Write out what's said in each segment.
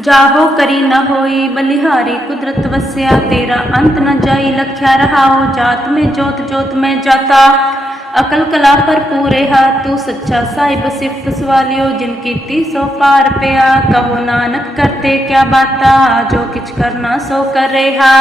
ਜਾਹੋ ਕਰੀ ਨ ਹੋਈ, ਬਲਿਹਾਰੀ ਕੁਦਰਤ ਵਸਿਆ, ਤੇਰਾ ਅੰਤ ਨ ਜਾਈ, ਲਖਿਆ ਰਹਾਓ, ਜਾਤ ਮੈਂ ਜੋਤ ਜੋਤ ਮੈਂ ਜਾਤਾ। ਅਕਲ ਕਲਾ ਭਰਪੂਰ ਹਾ ਤੂੰ ਸੱਚਾ ਸਾਹਿਬ ਸਿਫਤ ਸਵਾਲਿਓ, ਜਿਨ ਕੀਤੀ ਸੋ ਪਾਰ ਪਿਆ, ਕਹੋ ਨਾਨਕ ਕਰਤੇ ਕਿਆ ਬਾਤਾ, ਜੋ ਕਿਛ ਕਰਨਾ ਸੋ ਕਰ ਰਿਹਾ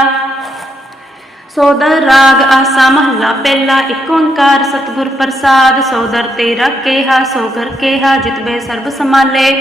ਸੋਦਰ ਰਾਗ ਆਸਾ ਮਹੱਲਾ ਪਹਿਲਾ, ਇੱਕ ਓੰਕਾਰ ਸਤਿਗੁਰ ਪ੍ਰਸਾਦ ਸੋਦਰ ਤੇਰਾ ਕੇਹਾ ਸੋਗਰ ਕੇਹਾ ਜਿਤਬੇ ਸਰਬ ਸਮਾਲੇ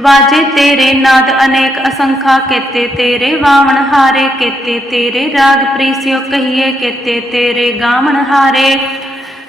ਵਾਜੇ ਤੇਰੇ ਨਾਦ ਅਨੇਕ ਅਸੰਖਾ ਕੇਤੇ, ਤੇਰੇ ਵਾਵਣ ਹਾਰੇ ਕੇਤੇ, ਤੇਰੇ ਰਾਗ ਪ੍ਰੀਸਿਓ ਕਹੀਏ ਕੇਤੇ, ਤੇਰੇ ਗਾਵਣ ਹਾਰੇ।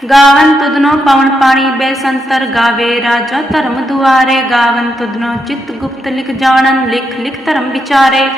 ਗਾਵਨ ਤੁਧਨੋ ਪਵਨ ਪਾਣੀ ਬੇਸੰਤਰ ਗਾਵੇ, ਰਾਜਾ ਧਰਮ ਦੁਆਰੇ। ਗਾਵਨ ਤੁਧਨੋ ਚਿਤ ਗੁਪਤ ਲਿਖ ਜਾਣਨ, ਲਿਖ ਲਿਖ ਧਰਮ ਵਿਚਾਰੇ।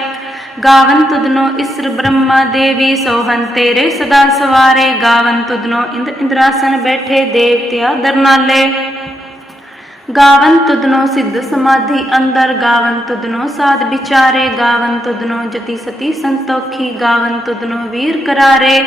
ਗਾਵਨ ਤੁਧਨੋ ਇਸਰ ਬ੍ਰਹਮਾ ਦੇਵੀ ਸੋਹਨ, ਤੇਰੇ ਸਦਾ ਸਵਾਰੇ। ਗਾਵਨ ਤੁਧਨੋ ਇੰਦ ਇੰਦਰਾਸਨ ਬੈਠੇ, ਦੇਵਤਿਆ ਦਰਨਾਲੇ। ਗਾਵਨ ਤੁਧਨੋ ਸਿੱਧ ਸਮਾਧੀ, ਅੰਦਰ ਗਾਵਨ ਤੁਧਨੋ ਸਾਧ ਵਿਚਾਰੇ, ਗਾਵਨ ਤੁਧਨੋ ਜਤੀ ਸਤੀ ਸੰਤੋਖੀ, ਗਾਵਨ ਤੁਧਨੋ ਵੀਰ ਕਰਾਰੇ।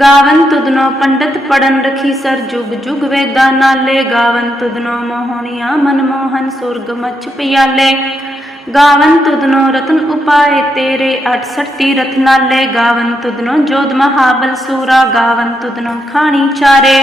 ਗਾਵਨ ਤੁਧਨੋ ਪੰਡਤ ਪੜਨ ਰਖੀ ਸਰ ਜੁਗ ਜੁਗ ਵੇਦਾਂ ਨਾਲੇ। ਗਾਵਨ ਤੁਧਨੋ ਮੋਹਣੀਆਂ ਮਨਮੋਹਨ ਸੁਰਗ ਮਛ ਪਿਆਲੇ। ਗਾਵਨ ਤੁਧਨੋ ਰਤਨ ਉਪਾਏ ਤੇਰੇ 68 ਤੀਰਥ ਨਾਲੇ। ਗਾਵਨ ਤੁਧਨੋ ਜੋਧ ਮਹਾਬਲ ਸੂਰਾ, ਗਾਵਨ ਤੁਧਨੋ ਖਾਣੀ ਚਾਰੇ।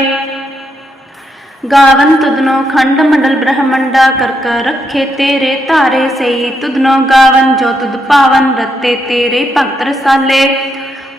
ਗਾਵਨ ਤੁਧਨੋ ਖੰਡ ਮੰਡਲ ਬ੍ਰਹਮੰਡਾ ਕਰ ਕਰ ਰੱਖੇ ਤੇਰੇ ਧਾਰੇ ਸਈ ਤੁਧਨੋ ਗਾਵਨ ਜੋ ਤੁਧ ਪਾਵਨ ਰਤੇ ਤੇਰੇ ਭਗਤ ਰਸਾਲੇ।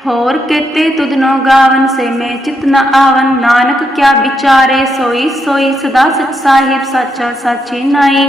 ਹੋਰ ਕੇਤੇ ਤੁਧਨੋ ਗਾਵਨ ਸੇ ਮੈਂ ਚਿਤ ਨ ਆਵਨ। ਨਾਨਕ ਕਿਆ ਵਿਚਾਰੇ ਸੋਈ ਸੋਈ ਸਦਾ ਸਚ ਸਾਹਿਬ ਸਾਚਾ ਸਾਚੀ ਨਾਈ।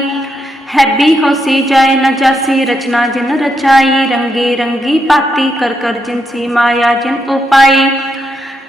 ਹੈਬੀ ਹੋਸੀ ਜਾਏ ਨ ਜਾਸੀ ਰਚਨਾ ਜਿਨ ਰਚਾਈ। ਰੰਗੀ ਰੰਗੀ ਪਾਤੀ ਕਰ ਕਰ ਜਿਨਸੀ ਮਾਇਆ ਜਿਨ ਉਪਾਈ।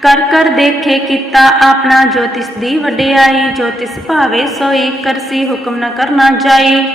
ਕਰ ਕਰ ਦੇਖੇ ਕੀਤਾ ਆਪਣਾ ਜੋਤਿਸ਼ ਦੀ ਵਡਿਆਈ, ਜੋਤਿਸ ਭਾਵੇ ਸੋਈ, ਕਰਸੀ ਹੁਕਮ ਨ ਕਰਨਾ ਜਾਈ।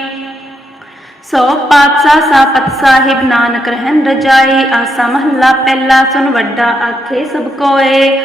ਸੋ ਪਾਤਸ਼ਾਹ ਸਾਪਤ ਸਾਹਿਬ ਨਾਨਕ ਰਹਿਣ ਰਜਾਈ, ਆਸਾ ਮਹੱਲਾ ਪਹਿਲਾ ਸੁਨ ਵੱਡਾ ਆਖੇ ਸਭ ਕੋਏ।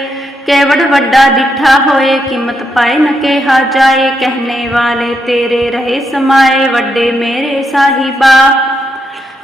ਕੇਵੜ ਵੱਡਾ ਡਿਠਾ ਹੋਏ, ਕੀਮਤ ਪਾਏ ਨ ਕਿਹਾ ਜਾਏ। ਕਹਿਨੇ ਵਾਲੇ ਤੇਰੇ ਰਹੇ ਸਮਾਏ, ਵੱਡੇ ਮੇਰੇ ਸਾਹਿਬਾ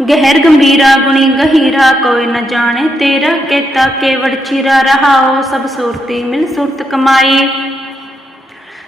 ਗਹਿਰ ਗੰਭੀਰਾ ਗੁਣੀ ਗਹੀਰਾ, ਕੋਈ ਨ ਜਾਣੇ ਤੇਰਾ ਕੇਤਾ ਕੇਵੜ ਚਿਰਾ ਰਹਾਓ, ਸਭ ਸੁਰਤੀ ਮਿਲ ਸੁਰਤ ਕਮਾਈ।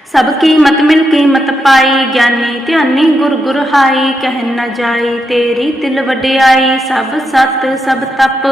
ਸਭ ਕੀਮਤ ਮਿਲ ਕੀਮਤ ਪਾਈ, ਗਿਆਨੀ ਧਿਆਨੀ ਗੁਰ ਗੁਰ ਹਾਈ, ਕਹਿ ਨ ਜਾਈ ਤੇਰੀ ਤਿਲ ਵਡਿਆਈ, ਸਭ ਸਤ, ਸਭ ਤਪ।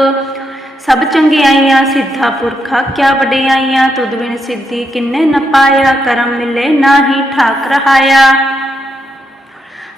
ਸਭ ਚੰਗਿਆਈਆਂ ਸਿੱਧਾ ਪੁਰਖਾ, ਕਿਆ ਵਡਿਆਈਆਂ, ਤੁਧ ਬਿਨ ਸਿੱਧੀ ਕਿੰਨੇ ਨ ਪਾਇਆ, ਕਰਮ ਮਿਲੇ ਨਾਹੀ ਠਾਕ ਰਹਾਇਆ।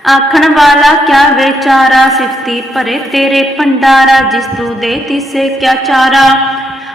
ਆਖਣ ਵਾਲਾ ਕਿਆ ਵਿਚਾਰਾ ਸਿਫਤੀ ਭਰੇ ਤੇਰੇ ਭੰਡਾਰਾ, ਜਿਸ ਤੂੰ ਦੇ ਤਿਸੇ ਕਿਆ ਚਾਰਾ?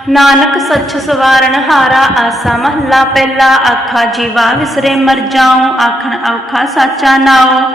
ਨਾਨਕ ਸੱਚ ਸਵਾਰਨ ਹਾਰਾ, ਆਸਾ ਮਹੱਲਾ ਪਹਿਲਾ, ਆਖਾ ਜੀਵਾ ਵਿਸਰੇ ਮਰ ਜਾਉ, ਆਖਣ ਔਖਾ ਸਾਚਾ ਨਾਉ।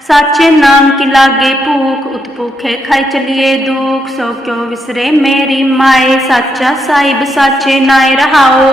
ਸਾਚੇ ਨਾਮ ਕੀ ਲਾਗੇ ਭੂਖ ਉਤਪੂਖੇ ਖਾਈ ਚਲੀਏ ਦੁਖ, ਸੋ ਕਿਉ ਵਿਸਰੇ ਮੇਰੀ ਮਾਏ? ਸਾਚਾ ਸਾਹਿਬ ਸਾਚੇ ਨਾਏ ਰਹਾਓ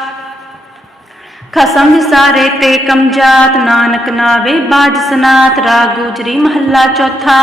ਖਸਮ ਵਿਸਾਰੇ ਤੇ ਕਮਜਾਤ ਨਾਨਕ ਨਾਵੇ ਬਾਜ ਸਨਾਤ, ਰਾਗ ਗੁਜਰੀ ਮਹੱਲਾ ਚੌਥਾ।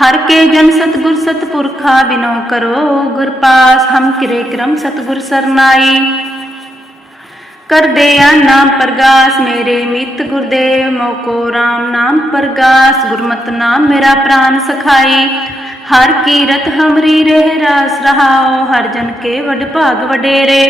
ਹਰ ਕੇ ਜਨ ਸਤਗੁਰ ਸਤਪੁਰਖਾ ਬਿਨੋ ਕਰੋ ਗੁਰ ਪਾਸ, ਹਮ ਕਿਰੇ ਕਰਮ ਸਤਗੁਰ ਸਰਨਾਈ। ਕਰਦੇ ਆ ਨਾਮ ਪ੍ਰਗਾਸ, ਮੇਰੇ ਮਿੱਤ ਗੁਰਦੇਵ ਮੋਕੋ RAM ਨਾਮ ਪ੍ਰਗਾਸ, ਗੁਰਮਤ ਨਾਮ ਮੇਰਾ ਪ੍ਰਾਨ ਸਖਾਈ। ਹਰ ਕੀਰਤ ਹਮਰੀ ਰਹਿ ਰਾਸ ਰਹਾਓ ਹਰ ਜਨ ਕੇ ਵਡ ਭਾਗ ਵਡੇਰੇ।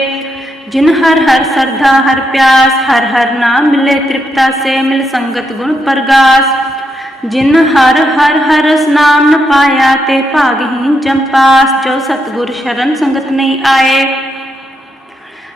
ਜਿਨ ਹਰ ਹਰ ਸਰਧਾ, ਹਰ ਪਿਆਸ, ਹਰ ਹਰ ਨਾਮ ਮਿਲੇ ਤ੍ਰਿਪਤਾ ਸੇ ਮਿਲ ਸੰਗਤ ਗੁਣ ਪ੍ਰਗਾਸ। ਜਿਨ ਹਰ ਹਰ ਹਰ ਰਸ ਨਾਮ ਨ ਪਾਇਆ ਤੇ ਭਾਗਹੀਨ ਜੰਪਾਸ, ਜੋ ਸਤਗੁਰ ਸ਼ਰਨ ਸੰਗਤ ਨਹੀਂ ਆਏ।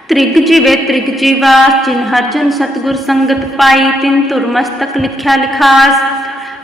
ਤ੍ਰਿਗ ਜੀਵੇ ਤ੍ਰਿਗ ਜੀਵਾਸ, ਜਿਨ ਹਰ ਜਨ ਸਤਗੁਰ ਸੰਗਤ ਪਾਈ, ਤਿਨ ਧੁਰ ਮਸਤਕ ਲਿਖਿਆ ਲਿਖਾਸ।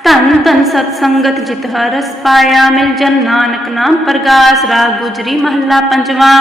ਧਨ ਧਨ ਸਤ ਸੰਗਤ ਜਿਤ ਹਰਸ ਪਾਇਆ, ਮਿਲ ਜਨ ਨਾਨਕ ਨਾਮ ਪ੍ਰਗਾਸ। ਰਾਗ ਗੁਜਰੀ ਮਹੱਲਾ ਪੰਜਵਾ।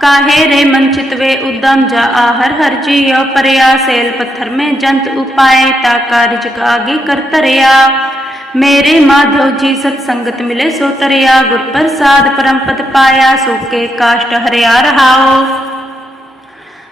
काहे रे मंचित वे उद्दम जा आहर हर जियो परया, सेल पत्थर में जंत उपाय ता कार्य जग आगे कर तरया। मेरे माधव जी सत्संगत मिले सो तरया, गुर प्रसाद परम पद पाया, सो के काष्ट हरिया रहाओ।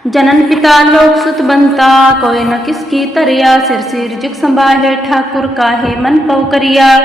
जनन पिता लोक सुत बनता, कोई न किसकी तरया, सिर सिर जुग संभाले ठाकुर, काहे मन पौ करिया।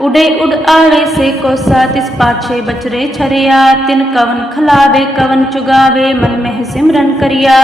उडे उड आड़े से कोसा तिस पाछे बचरे छरिया तिन कवन खलावे कवन चुगावे मन में सिमरन करिया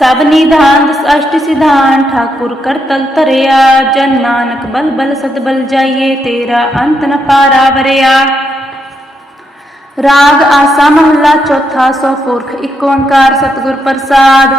सब निधान दस अष्ट सिधान ठाकुर कर तल तरया जन नानक बल बल सद बल जाइए तेरा अंत न पारा वरिया ਰਾਗ ਆਸਾ ਮਹੱਲਾ ਚੌਥਾ ਸੋ ਪੁਰਖ ਇੱਕ ਓੰਕਾਰ ਸਤਿਗੁਰ ਪ੍ਰਸਾਦ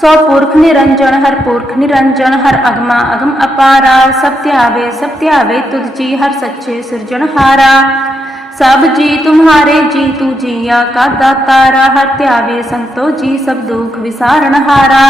ਸੋ ਪੁਰਖ ਨਿਰੰਜਨ, ਹਰ ਪੁਰਖ ਨਿਰੰਜਨ, ਹਰ ਅਗਮਾ ਅਗਮ ਅਪਾਰਾ, ਸਭ ਧਿਆਵੇ ਸਭ ਧਿਆਵੇ ਤੁਧ ਜੀ, ਹਰ ਸੱਚੇ ਸਿਰਜਣਹਾਰਾ ਸਭ ਜੀ ਤੁਮਹਾਰੇ ਜੀ ਤੂ ਜੀਆ, ਕਾ ਦਾਤਾਰਾ, ਹਰ ਧਿਆਵੇ ਸੰਤੋ ਜੀ, ਸਭ ਦੁਖ ਵਿਸਾਰਣਹਾਰਾ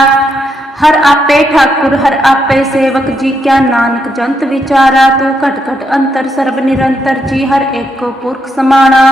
ਹਰ ਆਪੇ ਠਾਕੁਰ, ਹਰ ਆਪੇ ਸੇਵਕ ਜੀ, ਕਿਆ ਨਾਨਕ ਜੰਤ ਵਿਚਾਰਾ, ਤੂੰ ਘਟ ਘਟ ਅੰਤਰ ਸਰਬ ਨਿਰੰਤਰ ਜੀ, ਹਰ ਏਕੋ ਪੁਰਖ ਸਮਾਣਾ।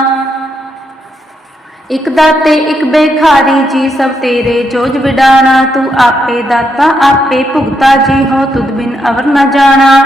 ਇਕ ਦਾਤੇ, ਇਕ ਬੇਖਾਰੀ ਜੀ ਸਭ ਤੇਰੇ। ਜੋਜ ਵਿਡਾਣਾ, ਤੂੰ ਆਪੇ ਦਾਤਾ, ਆਪੇ ਭੁਗਤਾ, ਜੀ ਹੋ ਤੁਧ ਬਿਨ ਅਵਰ ਨਾ ਜਾਣਾ।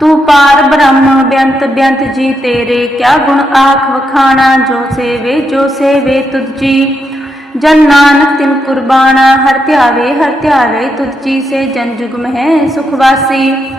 ਤੂੰ ਪਾਰ ਬ੍ਰਹਮ, ਬੇਅੰਤ ਬੇਅੰਤ ਜੀ ਤੇਰੇ। ਕਿਆ ਗੁਣ ਆਖ ਵਖਾਣਾ, ਜੋ ਸੇਵੇ ਜੋ ਸੇਵੇ ਤੁਧ ਜੀ। ਜਨ ਨਾਨਕ ਤਿਨ ਕੁਰਬਾਨਾ, ਹਰ ਧਿਆਵੇ ਹਰ ਧਿਆਵੇ ਤੁਧ ਜੀ ਸੇ। ਜਨ ਜੁਗ ਮਹਿ ਸੁਖ ਵਾਸੀ।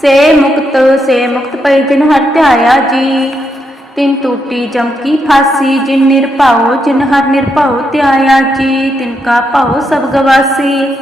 ਸੇ ਮੁਕਤ ਸੇ ਮੁਕਤ ਪੈ ਜਿਨ ਹਰ ਧਿਆਇਆ ਜੀ। ਤਿਨ ਟੂਟੀ ਜਮ ਫਾਸੀ, ਜਿਨ ਨਿਰਭਾਉ ਜਿਨ ਹਰ ਨਿਰਭਉ ਧਿਆਇਆ ਜੀ, ਤਿਨ ਕਾ ਭਉ ਸਭ ਗਵਾਸੀ।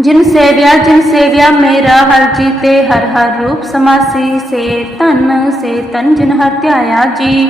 ਜਿਨ ਸੇਵਿਆ ਜਿਨ ਸੇਵਿਆ ਮੇਰਾ, ਹਰ ਜੀਤੇ ਹਰ ਹਰ ਰੂਪ ਸਮਾਸੀ। ਸੇ ਤਨ ਸੇ ਤਨ ਜਿਨ ਹਰ ਧਿਆਇਆ ਜੀ।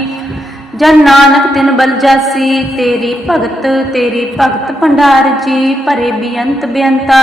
ਜਨ ਨਾਨਕ ਤਿਨ ਬਲ ਜਾਸੀ, ਤੇਰੀ ਭਗਤ ਤੇਰੀ ਭਗਤ ਭੰਡਾਰ ਜੀ, ਭਰੇ ਬਿਅੰਤ ਬੇਅੰਤਾ।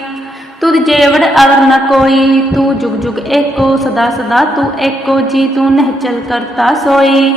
ਤੁਧ ਜੇਵੜ ਅਵਰ ਨ ਕੋਈ, ਤੂੰ ਜੁਗ ਜੁਗ ਏਕੋ, ਸਦਾ ਸਦਾ ਤੂੰ ਏਕੋ, ਜੀ ਤੂੰ ਨਹਿਚਲ ਕਰਤਾ ਸੋਈ।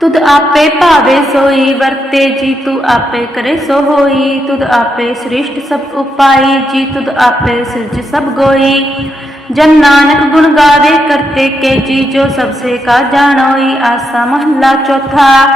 ਤੁਧ ਆਪੇ ਭਾਵੇ ਸੋਈ, ਵਰਤੇ ਜੀ ਤੂੰ ਆਪੇ ਕਰੇ ਸੋ ਹੋਈ। ਤੁਧ ਆਪੇ ਸ੍ਰਿਸ਼ਟ ਸਭ ਉਪਾਈ, ਜੀ ਤੁਧ ਆਪੇ ਸਿਰਜ ਸਭ ਗੋਈ। ਜਨ ਨਾਨਕ ਗੁਣ ਗਾਵੇ, ਕਰਤੇ ਕੇ ਜੀ ਜੋ ਸਭ ਸੇ ਕਾ ਜਾਣੋਈ। ਆਸਾ ਮਹੱਲਾ ਚੌਥਾ।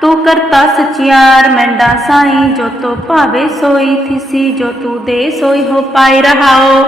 ਤੂੰ ਕਰਤਾ ਸਚਿਆਰ ਮੈਂਡਾ ਸਾਈ ਜੋ ਤੋ ਭਾਵੇ ਸੋਈ, ਥਿਸੀ, ਜੋ ਤੂੰ ਦੇ ਸੋਈ, ਹੋ ਪਾਈ ਰਹਾਓ।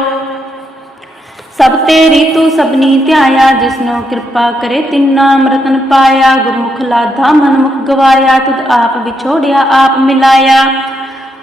ਸਭ ਤੇਰੀ ਤੂੰ ਸਭਨੀ ਧਿਆਇਆ, ਜਿਸਨੋ ਕਿਰਪਾ ਕਰੇ ਤਿਨ ਨਾਮ ਪਾਇਆ। ਗੁਰਮੁਖ ਲਾਧਾ, ਮਨਮੁਖ ਗਵਾਇਆ, ਤੁਧ ਆਪ ਵਿਛੋੜਿਆ, ਆਪ ਮਿਲਾਇਆ।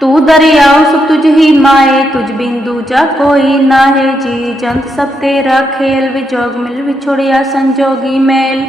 ਤੂੰ ਦਰਿਆਉ ਸਭ ਤੁਝ ਹੀ ਮਾਏ, ਤੁਝ ਬਿੰਦੂ ਜਾ ਕੋਈ ਨਾਹੇ। ਜੀ ਜੰਤ ਸਭ ਤੇਰਾ ਖੇਲ, ਵਿਜੋਗ ਮਿਲ ਵਿਛੋੜਿਆ ਸੰਜੋਗੀ ਮੇਲ।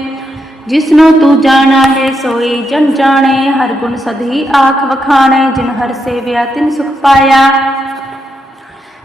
ਜਿਸਨੂੰ ਤੂੰ ਜਾਣਾ ਹੈ ਸੋਈ, ਜਨ ਜਾਣੇ, ਹਰ ਗੁਣ ਸਦੀ ਆਖ ਵਖਾਣੇ, ਜਿਨ ਹਰ ਸੇਵਿਆ ਤਿਨ ਸੁਖ ਪਾਇਆ।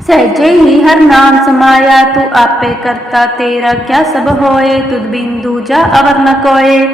ਸਹਿਜੇ ਹੀ ਹਰ ਨਾਮ ਸਮਾਇਆ, ਤੂੰ ਆਪੇ ਕਰਤਾ ਤੇਰਾ, ਕਿਆ ਸਭ ਹੋਏ, ਤੁਧ ਬਿੰਦੂ ਜਾ ਅਵਰ ਨ ਕੋਏ।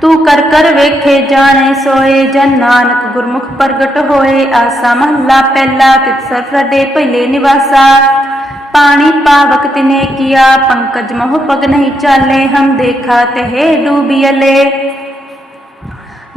ਤੂੰ ਕਰ ਕਰ ਵੇਖੇ ਜਾਣੇ ਸੋਏ, ਜਨ ਨਾਨਕ ਗੁਰਮੁਖ ਪ੍ਰਗਟ ਹੋਏ। ਆਸਾ ਮਹੱਲਾ ਪਹਿਲਾ ਤਿਤ ਸਰਫੜੇ ਪਹਿਲੇ ਨਿਵਾਸਾ। ਪਾਣੀ ਪਾਵਕ ਤਿਨੇ ਕੀਆ ਪੰਕਜ ਮੋਹ ਪਗ ਨਹੀਂ ਚਾਲੇ ਹਮ ਦੇਖਾ ਤਹਿ ਡੂਬੀਲੇ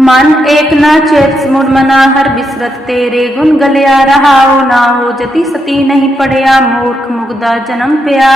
ਮਨ ਏਕ ਨਾ ਚੇਤ ਸਮੁੜ ਮਨਾ ਹਰ ਬਿਸਰਤ ਤੇਰੇ ਗੁਣ ਗਲਿਆ ਰਹਾਉ ਨਾ ਹੋ ਜਤੀ ਸਤੀ ਨਹੀਂ ਪੜਿਆ ਮੂਰਖ ਮੁਗਦਾ ਜਨਮ ਪਿਆ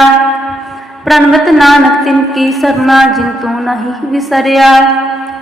ਪ੍ਰਣਵਤ ਨਾਨਕ ਤਿਨ ਕੀ ਸਰਨਾ ਜਿਨ ਤੂੰ ਨਹੀਂ ਵਿਸਰਿਆ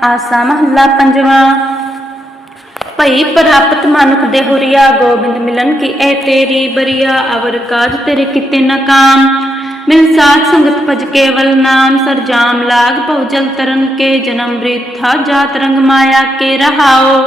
ਆਸਾ ਮਹੱਲਾ ਪੰਜਵਾਂ ਭਈ ਪ੍ਰਾਪਤ ਮਨੁਖ ਦੇ ਹੁਰੀਆ ਗੋਬਿੰਦ ਮਿਲਨ ਕੀ ਐ ਤੇਰੀ ਬਰੀਆ, ਅਵਰ ਕਾਜ ਤੇਰੇ ਕਿਤੇ ਨ ਕਾਮ। ਮਿਲ ਸਾਧ ਸੰਗਤ ਭਜ ਕੇਵਲ ਨਾਮ, ਸਰ ਜਾਮ ਲਾਗ ਭਉ ਜਲ ਤਰਨ ਕੇ, ਜਨਮ ਬ੍ਰਿਥਾ ਜਾਤ ਰੰਗ ਮਾਇਆ ਕੇ ਰਹਾਓ।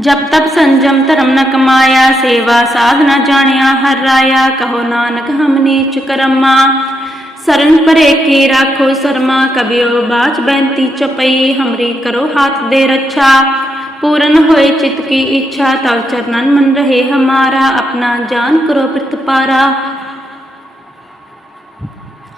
ਜਬ ਤਬ ਸੰਜਮ ਧਰਮ ਨ ਕਮਾਇਆ, ਸੇਵਾ ਸਾਧਨਾ ਜਾਣਿਆ ਹਰ ਰਾਇਆ, ਕਹੋ ਨਾਨਕ ਹਮ ਨੀਚ ਕਰਮਾ। ਸਰਨ ਪਰੇ ਕੀ ਰਾਖੋ ਸਰਮਾ ਕਬਿਓ ਬਾਚ ਬੈੰਤੀ ਚਪਈ, ਹਮਰੀ ਕਰੋ ਹਾਥ ਦੇ ਰੱਛਾ। पूरन होए चित्त की इच्छा, तव चरणन मन रहे हमारा, अपना जान करो प्रतपारा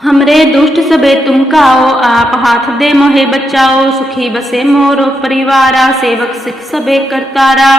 हमरे दुष्ट सबे तुम काओ, आप हाथ दे मोहे बचाओ, सुखी बसे मोरो परिवारा, सेवक सिख सबे करतारा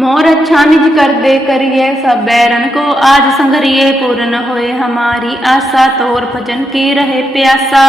मोर अच्छा निज कर दे करिए, सब बैरन को आज संगरिए, पूर्ण होए हमारी आशा, तोर भजन की रहे प्यासा।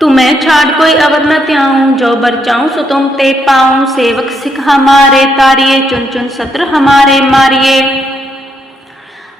तुम्हें छाड़ कोई अवर न त्याऊं जो बरचाऊं सो तुम ते पाऊं सेवक सिख हमारे तारिये चुन चुन सत्र हमारे मारिए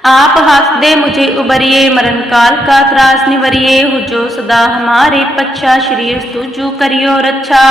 आप हंस दे मुझे उबरिए मरण काल का त्रास निवरिए हो जो सदा हमारे पच्छा श्री तुझू करियो रक्षा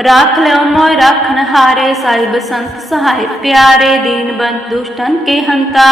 राख लो मोय राखन हारे साहिब संत सहाय प्यारे दीन बंद दुष्टन के हंता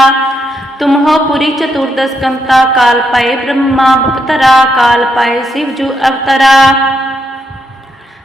तुम हो पुरी चतुर्दश कंता काल पाए ब्रह्मा बपतरा काल पाए शिव जू अवतरा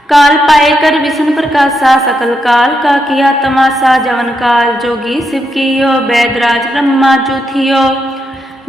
काल पाए कर विष्णु प्रकाशा सकल काल का किया तमाशा जवन काल जोगी शिव कियो बैदराज ब्रह्मा जूथियो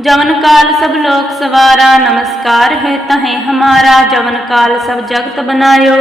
जवन काल सब लोक सवारा नमस्कार है तहें हमारा जवन काल सब जगत बनायो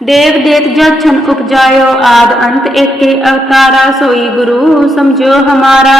ਦੇਵ ਦੇਤ ਜਦ ਛਨ ਉਪਜਾਇਓ ਆਦ ਅੰਤ ਏਕੇ ਅਵਤਾਰਾ ਸੋਈ ਗੁਰੂ ਸਮਝੋ ਹਮਾਰਾ।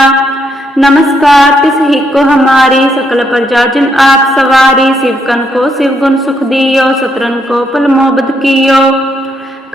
ਨਮਸਕਾਰ ਤਿਸ ਹੀ ਕੋ ਹਮਾਰੀ ਸਕਲ ਪ੍ਰਜਾ ਜਨ ਆਪ ਸਵਾਰੀ ਸਿਵਕਨ ਕੋ ਸਿਵ ਗੁਣ ਸੁਖ ਦਿਓ ਸਤਰਨ ਕੋ ਪਲ ਮੋਬਤ ਕੀਓ।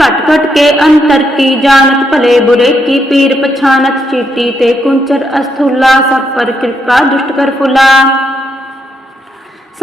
ਘਟ ਘਟ ਕੇ ਅੰਤਰ ਕੀ ਜਾਣਤ ਭਲੇ ਬੁਰੇ ਕੀ ਪੀਰ ਪਛਾਨਤ ਚੀਤੀ ਤੇ ਕੁੰਚਰ ਅਸਥੂਲਾ ਸਭ ਪਰ ਕਿਰਪਾ ਦੁਸ਼ਟ ਕਰ ਫੁਲਾ।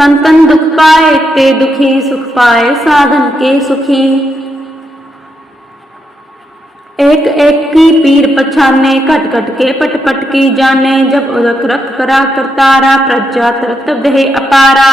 संतन दुख पाए, ते दुखी सुख पाए, साधन के सुखी। एक एक की पीर पछाने कट कट के पट पट की जाने, जब उदक रख करा करतारा प्रजा तरत दहे अपारा।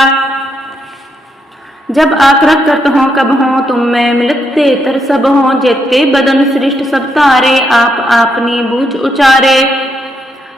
जब आक्रक करत हो, कब हो, तुम में मिलते तर सब हो, जेते बदन सृष्ट सब तारे, आप आपनी बूझ उचारे।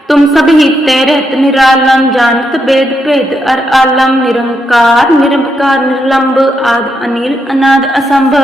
तुम सब ही तेरत निरालम जानत वेद भेद अर आलम निरंकार निरंकार निर्लंब आद अनिल अनाद असंभ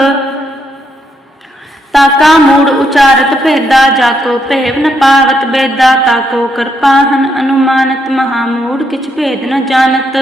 ताका मूड उचारत भेदा जाको भेव न पावत बेदा ताको कृपाहन अनुमानत महामूड किछ भेद न जानत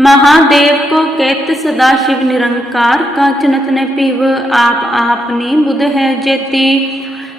महादेव को केत सदा शिव निरंकार का चनत ने पीव आप आपनी बुध है जेती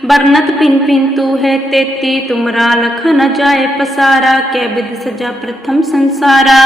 बरनत पिन पिन तू है तेती तुमरा लख न जाए पसारा कै विध सजा प्रथम संसारा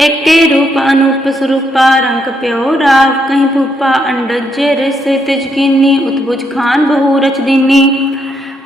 एके रूप अनूप स्वरूपा रंग प्यो राव कहीं भूपा अंडज जे से तिजगिनी उत्भुज खान बहु रच दीनी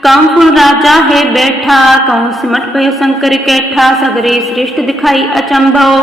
कामपुर राजा है बैठा कहूँ सिमट पयो शंकर कैठा सगरे श्रेष्ठ दिखाई अचंभव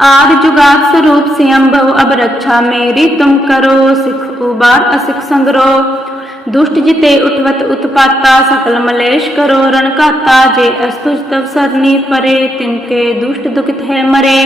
आद जुगात स्वरूप से अम्भव अब रक्षा मेरी तुम करो, सिख उबार असिख संग्रो। दुष्ट जिते उठवत उत्पाता, सकल मलेश करो रणकाता जे अस्तुज तब सरनी परे, तिनके दुष्ट दुखित है मरे।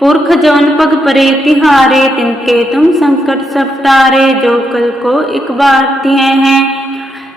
पुरख जवन पग परे तिहारे, तिनके तुम संकट सब तारे जो कल को एक बार तिहे हैं।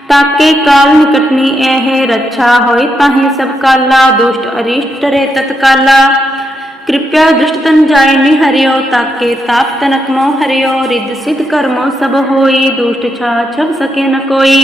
ताके काल निकटनी ए है रक्षा होय, ताहे सब काला, दुष्ट अरिष्ट रे तत्काला। कृपया दुष्ट तन जाय निहरियो ताके ताप तनक नो हरियो रिद सिद्ध कर्मो सब होई दुष्ट छा छब सके न कोई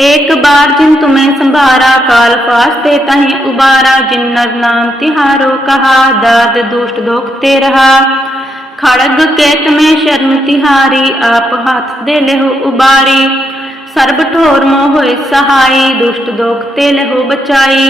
एक बार जिन तुम्हें संभारा काल फास्ते तहे उबारा जिन नर नाम तिहारो कहा दाद दुष्ट दोखते रहा खड़ग केत में शर्म तिहारी आप हाथ दे लेहो उबारी सर्ब ठोर मोह होय सहाई दुष्ट दोखते लेहो बचाई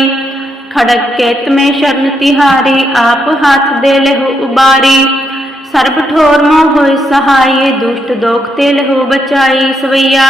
खड़ग केत में शरण तिहारी आप हाथ दे लेहो उबारी सर्ब ठोर मोह होय सहाय दुष्ट दोखते लेहो बचाई सवैया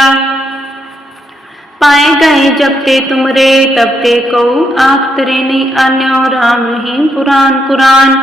पाए गए जब ते तुमरे तब ते को आख तरे नहीं अन्यो राम नहीं पुराण कुरान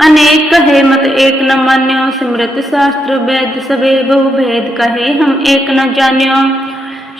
अनेक कहे मत एक न मान्यो सिमरत शास्त्र वेद सबे बहु भेद कहे हम एक न जान्यो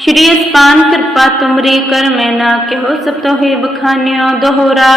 श्री स्पान कृपा तुमरी कर मैं ना कहो सब तो हे बखान्यो दोहरा।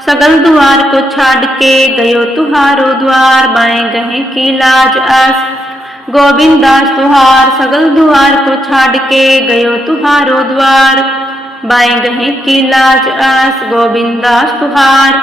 सगल द्वार को छाड़ के गयो तुहारो द्वार, बाएँ गहे की लाज आस। गोविंद दास तुहार, सगल द्वार को छाड़ के गयो तुहारो द्वार, बाएँ गहे की लाज अस गोविंद दास तुहार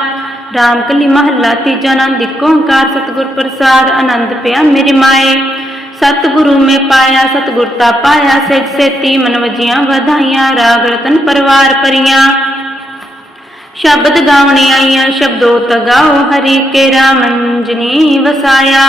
राम कली महला तीजा नंद ओंकार सतगुर प्रसाद, आनंद पिया मेरी माए। ਸਤਿਗੁਰੂ ਮੈਂ ਪਾਇਆ ਸਤਿਗੁਰਤਾ ਪਾਇਆ ਸਿੱਖ ਸੇਤੀ ਮਨ ਵਜੀਆਂ ਵਧਾਈਆਂ, ਰਾਗ ਰਤਨ ਪਰਵਾਰ ਪਰੀਆਂ ਸ਼ਬਦ ਗਾਉਣੇ ਆਈਆਂ, ਸ਼ਬਦੋ ਤਗਾਓ ਹਰੀ ਕੇ ਰਾਮੰਜਨੀ ਵਸਾਇਆ।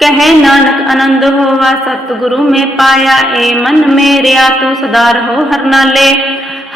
ਕਹੇ ਨਾਨਕ ਆਨੰਦ ਹੋਵਾ ਸਤਿਗੁਰੂ ਮੈਂ ਪਾਇਆ, ਏ ਮਨ ਮੇਰਿਆ, ਤੂੰ ਸਦਾ ਰਹੋ ਹਰ ਨਾਲੇ।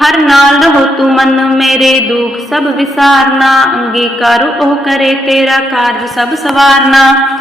ਹਰ ਨਾਲ ਰਹੋ ਤੂੰ ਮਨ ਮੇਰੇ, ਦੁੱਖ ਸਭ ਵਿਸਾਰਨਾ, ਅੰਗੀਕਾਰੋ ਉਹ ਕਰੇ ਤੇਰਾ ਕਾਰਜ ਸਭ ਸਵਾਰਨਾ।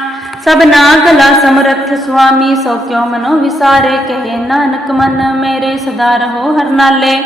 ਸਭਨਾ ਕਲਾ ਸਮਰੱਥ ਸੁਆਮੀ, ਸੋ ਕਿਉ ਮਨੋ ਵਿਸਾਰੇ, ਕਹੇ ਨਾਨਕ ਮਨ ਮੇਰੇ ਸਦਾ ਰਹੋ ਹਰ ਨਾਲੇ।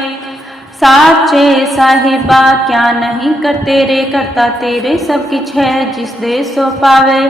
ਸਾਚੇ ਸਾਹਿਬਾ, ਕਿਆ ਨਹੀਂ ਕਰ ਤੇਰੇ, ਕਰਤਾ ਤੇਰੇ ਸਭ ਕਿਛ ਹੈ, ਜਿਸ ਦੇ ਸੋ ਪਾਵੇ।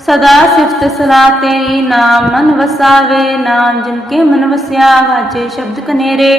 ਸਦਾ ਸਿਫਤ ਸਲਾ ਤੇਰੀ ਨਾਮ ਮਨ ਵਸਾਵੇ, ਨਾਮ ਜਿਨ ਕੇ ਮਨ ਵਸਿਆ ਵਾਜੇ ਸ਼ਬਦ ਕਨੇਰੇ।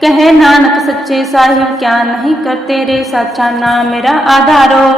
ਕਹੇ ਨਾਨਕ ਸੱਚੇ ਸਾਹਿਬ, ਕਿਆ ਨਹੀਂ ਕਰ ਤੇਰੇ, ਸਾਚਾ ਨਾਮ ਮੇਰਾ ਆਧਾਰੋ।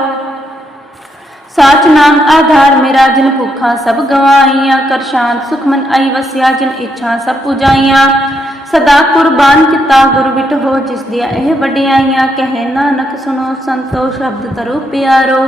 ਸਾਚ ਨਾਮ ਆਧਾਰ ਮੇਰਾ ਜਨ ਭੁੱਖਾਂ ਸਭ ਗਵਾਈਆਂ ਕਰ ਸ਼ਾਂਤ ਸੁਖ ਆਈ ਵਸਿਆ ਜਿਨ ਇੱਛਾ ਸਭ ਪੁਜਾਈਆਂ। ਸਦਾ ਕੁਰਬਾਨ ਕੀਤਾ ਗੁਰ ਵਿਟ ਹੋ ਜਿਸ ਦੀਆਂ ਇਹ ਵਡਿਆਈਆਂ। ਕਹੇ ਨਾਨਕ ਸੁਣੋ ਸੰਤੋ ਸ਼ਬਦ ਤਰੋ ਪਿਆਰੋ।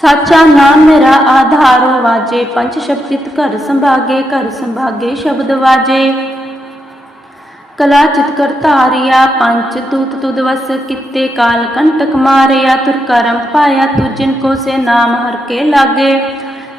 ਸਾਚਾ ਨਾਮ ਮੇਰਾ ਆਧਾਰੋ ਵਾਜੇ, ਪੰਜ ਸ਼ਬਦਿਤ ਘਰ ਸੰਭਾਗੇ ਘਰ ਸੰਭਾਗੇ ਸ਼ਬਦ ਵਾਜੇ। ਕਲਾ ਚਿਤਕਰ ਧਾਰਿਆ ਪੰਚ ਤੂਤ ਤੁਦ ਵਸ ਕਿਤੇ, ਕਾਲ ਕੰਟਕ ਮਾਰਿਆ, ਤੁਰ ਕਰਮ ਪਾਇਆ, ਤੂ ਜਿਨ ਕੋ ਸੇ ਨਾਮ ਹਰ ਕੇ ਲਾਗੇ।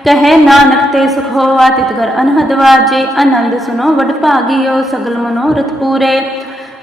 ਕਹੇ ਨਾਨਕ ਤੇ ਸੁਖ ਹੋਆ, ਤਿਤ ਘਰ ਅਨਹਦ ਵਾਜੇ, ਆਨੰਦ ਸੁਨੋ ਵਡ ਭਾਗਿਓ, ਸਗਲ ਮਨੋਰਥ ਪੂਰੇ।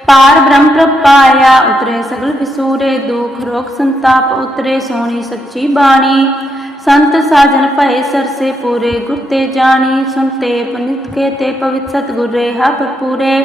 ਪਾਰ ਬ੍ਰਹਮ ਪ੍ਰਭ ਪਾਇਆ, ਉਤਰੇ ਸਗਲ ਵਿਸੂਰੇ, ਦੁਖ ਰੋਗ ਸੰਤਾਪ ਉਤਰੇ, ਸੋਣੀ ਸੱਚੀ ਬਾਣੀ। ਸੰਤ ਸਾਜਨ ਭਏ ਸਰਸੇ ਪੂਰੇ, ਗੁਰ ਤੇ ਜਾਣੀ ਸੁਨਤੇ ਪੁਨਿਤ ਕੇ ਤੇ ਪਵਿੱਤ ਸਤਿਗੁਰ ਰਹਾ ਪੂਰੇ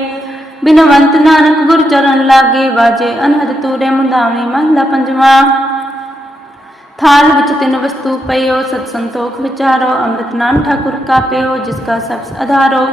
ਬਿਨਵੰਤ ਨਾਨਕ ਗੁਰ ਚਰਨ ਲਾਗੇ ਵਾਜੇ, ਅਨਹਦ ਤੂਰੇ ਮੁੰਦਾਵਣੀ ਮਹਲਾ ਪੰਜਵਾ। ਥਾਲ ਵਿੱਚ ਤਿੰਨ ਵਸਤੂ ਪਈਓ ਸਤ ਸੰਤੋਖ ਵਿਚਾਰੋ, ਅੰਮ੍ਰਿਤ ਨਾਮ ਠਾਕੁਰ ਕਾ ਪਿਓ ਜਿਸ ਕਾ ਸਭ ਆਧਾਰੋ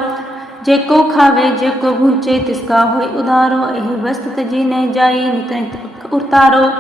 ਜੇ ਕੋ ਖਾਵੇ, ਜੇ ਕੋ ਭੂਚੇ ਤਿਸ ਕਾ ਹੋਇ ਉਧਾਰੋ ਇਹ ਵਸਤ ਤਜੀ ਨੇ ਜਾਈ, ਨਿਤ ਨਿਤ ਉਤਾਰੋ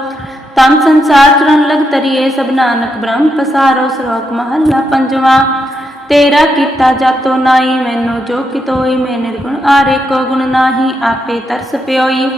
ਤਮ ਸੰਸਾਰ ਚਰਨ ਲਗ ਤਰੀਏ, ਸਭ ਨਾਨਕ ਬ੍ਰਹਮ ਪਸਾਰੋ। ਸ਼ਲੋਕ ਮਹੱਲਾ ਪੰਜਵਾ। ਤੇਰਾ ਕੀਤਾ ਜਾਤੋ ਨਾਈ ਮੈਨੂੰ ਜੋ ਕਿਤੋਈ ਮੈਂ ਨਿਰਗੁਣ ਆਰੇ ਕੋ ਗੁਣ ਨਾਹੀ, ਆਪੇ ਤਰਸ ਪਿਓਈ।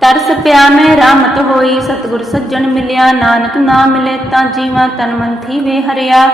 ਤਰਸ ਪਿਆ ਮੈਂ, ਰਾਮਤ ਹੋਈ, ਸਤਿਗੁਰ ਸੱਜਣ ਮਿਲਿਆ, ਨਾਨਕ ਨਾਮ ਮਿਲੇ ਤਾਂ ਜੀਵਾਂ ਤਨ ਮਨ ਥੀ ਵੇ ਹਰਿਆ।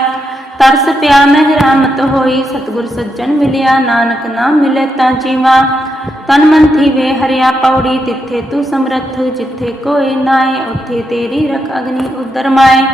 ਤਰਸ ਪਿਆ ਮੈਂ, ਰਾਮਤ ਹੋਈ, ਸਤਿਗੁਰ ਸੱਜਣ ਮਿਲਿਆ, ਨਾਨਕ ਨਾਮ ਮਿਲੇ ਤਾਂ ਜੀਵਾਂ ਤਨ ਮਨ ਥੀ ਵੇ ਹਰਿਆ। ਪੌੜੀ ਤਿੱਥੇ ਤੂੰ ਸਮਰੱਥ, ਜਿੱਥੇ ਕੋਈ ਨਾਏ ਉੱਥੇ ਤੇਰੀ ਰਖ ਅਗਨੀ ਉਦਰ ਮਾਏ।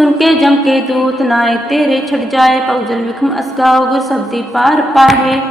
सुन के जम के दूत नाए तेरे छट जाए पगजल विखम असगाओ गुर सब्दी पार पाहे।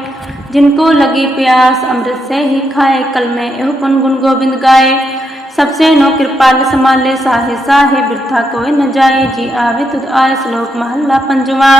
जिनको लगी प्यास, अमृत से ही खाए, कल में एह पुन गुण गोविंद गाए। सबसे नो कृपाल संभाले, साहे साहे वृथा कोई न जाए। जी आवे तुद आए श्लोक महल्ला पंजवा।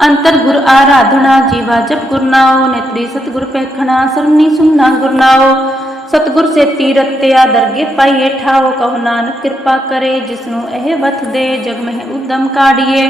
अंतर गुर आराधना, जीवा जप गुरनाओ नेत्री सतगुर पेखना सरनी सुनना गुरनाओ ਸਤਗੁਰ ਸੇ ਤੀਰਤਿਆ ਦਰਗੇ ਪਾਈਏ ਠਾਓ, ਕਹੋ ਨਾਨਕ ਕਿਰਪਾ ਕਰੇ, ਜਿਸਨੂੰ ਇਹ ਵਥ ਦੇ, ਜਗ ਮਹਿ ਉਦਮ ਕਾੜੀਏ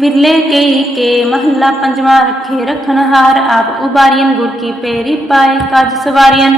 ਵਿਰਲੇ ਕਈ ਕੇ ਮਹੱਲਾ ਪੰਜਵਾ, ਰੱਖੇ ਰਖਣ ਹਾਰ, ਆਪ ਉਬਾਰੀਨ ਗੁਰ ਕੀ ਪੇਰੀ ਪਾਏ ਕਾਜ ਸਵਾਰੀਨ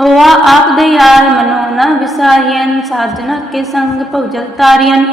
ਹੋਆ ਆਪ ਦਇਆਲ ਮਨੋ ਨਾ ਵਿਸਾਰੀਨ ਸਾਜਨਾ ਕੇ ਸੰਗ ਭਉਜਲ ਤਾਰੀਨ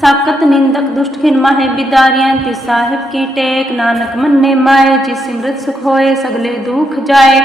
ਸਾਕਤ ਨਿੰਦਕ ਦੁਸ਼ਟ ਖਿਨ ਮਾਹੇ ਬਿਦਾਰੀਆਂ ਤੇ ਸਾਹਿਬ ਕੀ ਟੇਕ, ਨਾਨਕ ਮੰਨੇ ਮਾਏ, ਜਿਸ ਸਿਮਰਤ ਸੁਖ ਹੋਏ, ਸਗਲੇ ਦੁਖ ਜਾਏ।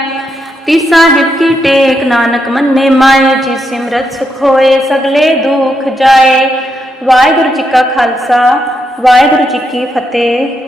ਤੀ ਸਾਹਿਬ ਕੀ ਟੇਕ, ਨਾਨਕ ਮੰਨੇ ਮਾਏ ਜੀ ਸਿਮਰਤ ਸੁਖ ਹੋਏ, ਸਗਲੇ ਦੁਖ ਜਾਏ। ਵਾਹਿਗੁਰੂ ਜੀ ਕਾ ਖਾਲਸਾ, ਵਾਹਿਗੁਰੂ ਜੀ ਕੀ ਫਤਿਹ।